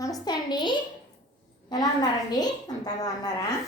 నమస్తే అండి. ఎలా ఉన్నారండి? అంతా బాగున్నారా?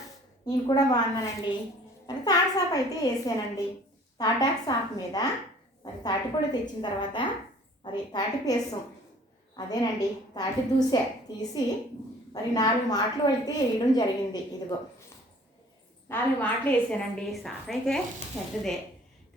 నేను కూడా బాగున్నానండి. మరి తాటి సాప్ అయితే వేసానండి. తాటాకు సాప్ మీద. మరి తాటి పొడి తెచ్చిన తర్వాత మరి తాటి పేసం. అదేనండి తాటి దూసె తీసి మరి నాలుగు మాటలు అయితే వేయడం జరిగింది. ఇదిగో. నాలుగు మాటలు వేసానండి. సాప్ అయితే పెద్దదే.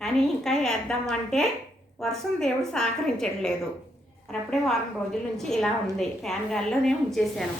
కానీ ఇంకా వేద్దాము అంటే వర్షం దేవుడు సహకరించడం లేదు మరి అప్పుడే వారం రోజుల నుంచి ఇలా ఉంది. ఫ్యాన్ గాలిలోనే ఉంచేసాను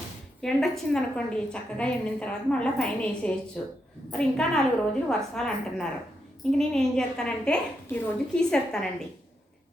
ఎండ వచ్చిందనుకోండి చక్కగా ఎండిన తర్వాత మళ్ళీ పైన వేసేయచ్చు. మరి ఇంకా నాలుగు రోజులు వర్షాలు అంటున్నారు. ఇంక నేను ఏం చేస్తానంటే ఈరోజు తీసేస్తానండి.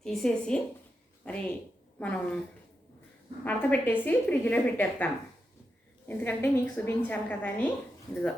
తీసేసి మరి మనం మడత పెట్టేసి ఫ్రిడ్జ్లో పెట్టేస్తాం. ఎందుకంటే మీకు చూపించాలి కదా అని. ఇదిగో.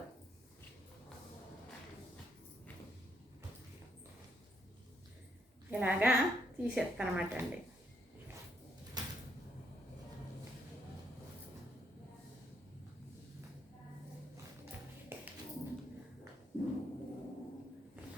ఇలాగా తీసేస్తానమాట అండి.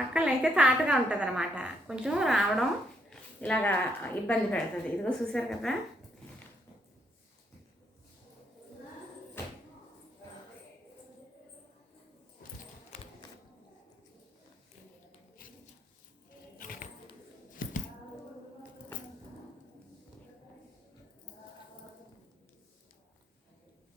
పక్కన అయితే తాటుగా ఉంటుంది అనమాట కొంచెం రావడం ఇలాగా ఇబ్బంది పెడుతుంది. ఇదిగో చూసారు కదా?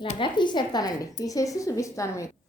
ఇలాగా తీసేస్తానండి. తీసేసి చూపిస్తాను మీకు.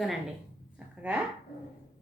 ఇదిగోనండి చక్కగా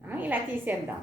మనం ఇలా తీసేద్దాం.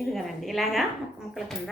ఇదిగోనండి ఇలాగా ముక్క ముక్కల కింద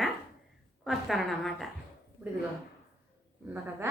కొత్తానమాట. ఇప్పుడు ఇదిగో ఉంది కదా?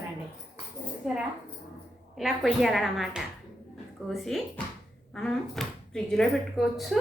ఇంకోనండి చూసారా? ఇలా కొయ్యాలన్నమాట. కోసి మనం ఫ్రిడ్జ్లో పెట్టుకోవచ్చు.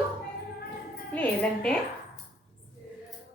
లేదంటే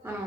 మనం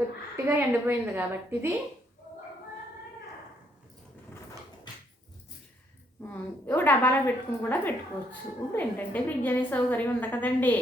గట్టిగా ఎండిపోయింది కాబట్టి ఇది ఓ డబ్బాలో పెట్టుకుని కూడా పెట్టుకోవచ్చు. ఇప్పుడు ఏంటంటే ఫ్రిడ్జ్ అనే సౌకర్యం ఉంది కదండి.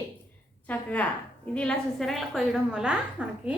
చక్కగా ఇది ఇలా చూసారా? ఇలా కొయ్యడం వల్ల మనకి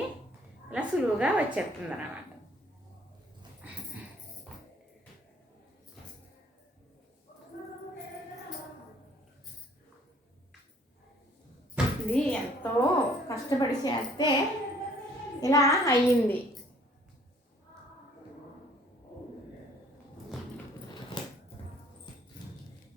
ఇలా సులువుగా వచ్చేస్తుంది అన్నమాట ఇది ఎంతో కష్టపడి చేస్తే ఇలా అయ్యింది.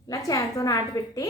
ఇలా చేతితో నాటి పెట్టి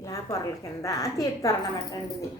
ఇలా పొరల కింద తీస్తారన్నమాట అండి ఇది.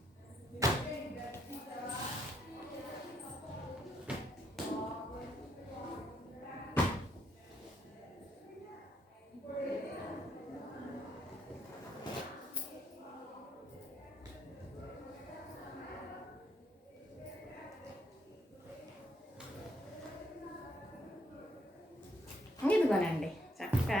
ఇదిగోనండి చక్కగా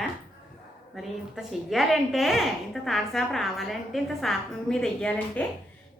మరి ఇంత చెయ్యాలంటే ఇంత తాడసాపు రావాలంటే ఇంత సాప మీద వెయ్యాలంటే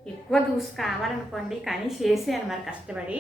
ఎక్కువ దూసు కావాలనుకోండి కానీ చేసాను మరి కష్టపడి.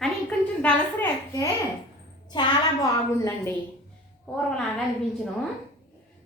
కానీ ఇంకొంచెం దళసరి చాలా బాగుందండి. పూర్వలాగా అనిపించను.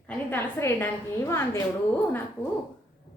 కానీ దళసరి వేయడానికి వాందేవుడు నాకు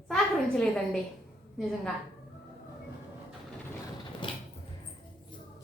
సహకరించలేదండి నిజంగా.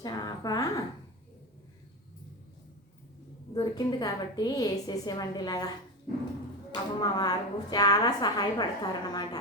చేప దొరికింది కాబట్టి వేసేసేవండి ఇలాగా. పాపం మా వారు చాలా సహాయపడతారన్నమాట.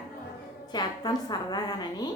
చేస్తాం సరదాగానని.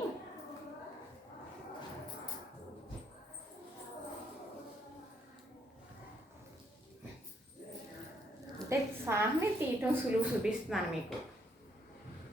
అంటే సాహ్ని తీయటం సులువు చూపిస్తున్నాను మీకు.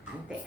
అంతే.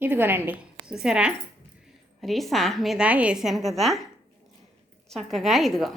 ఇదిగోనండి చూసారా? మరి సాహ మీద వేసాను కదా చక్కగా ఇదిగో.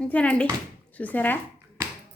అంతేనండి చూసారా?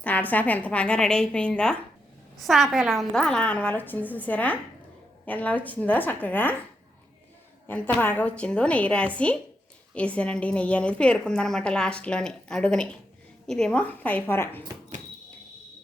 తాడు సాప ఎంత బాగా రెడీ అయిపోయిందో సాప ఎలా ఉందో అలా ఆనవాళ్ళు వచ్చింది చూసారా? ఎలా వచ్చిందో చక్కగా. ఎంత బాగా వచ్చిందో నెయ్యి రాసి వేసానండి. నెయ్యి అనేది పేరుకుందనమాట లాస్ట్లోని అడుగుని. ఇదేమో పై పొర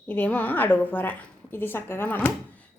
ఇదేమో అడుగు పొర ఇది చక్కగా మనం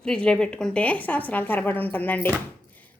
ఫ్రిడ్జ్లో పెట్టుకుంటే సంవత్సరాల తరబడి ఉంటుందండి.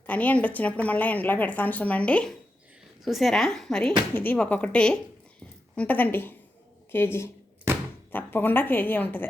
కానీ ఎండ వచ్చినప్పుడు మళ్ళీ ఎండలో పెడతాను సుమండి చూసారా? మరి ఇది ఒక్కొక్కటి ఉంటుందండి. కేజీ. తప్పకుండా కేజీ ఉంటుంది.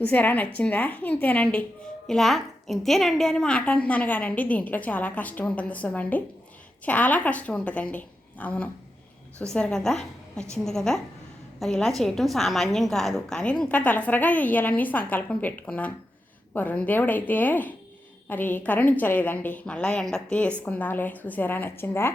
చూసారా? నచ్చిందా? ఇంతేనండి. ఇలా ఇంతేనండి అని మాట అంటున్నాను కానండి దీంట్లో చాలా కష్టం ఉంటుంది సుమండి. చాలా కష్టం ఉంటుందండి. అవును. చూసారు కదా? నచ్చింది కదా? మరి ఇలా చేయటం సామాన్యం కాదు. కానీ ఇంకా తలసరగా వెయ్యాలని సంకల్పం పెట్టుకున్నాను. వరుణ్ దేవుడు అయితే మరి కరుణించలేదండి. మళ్ళీ ఎండొత్తే వేసుకుందాంలే. చూసారా? నచ్చిందా?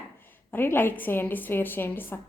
మరి లైక్ చేయండి షేర్ చేయండి సబ్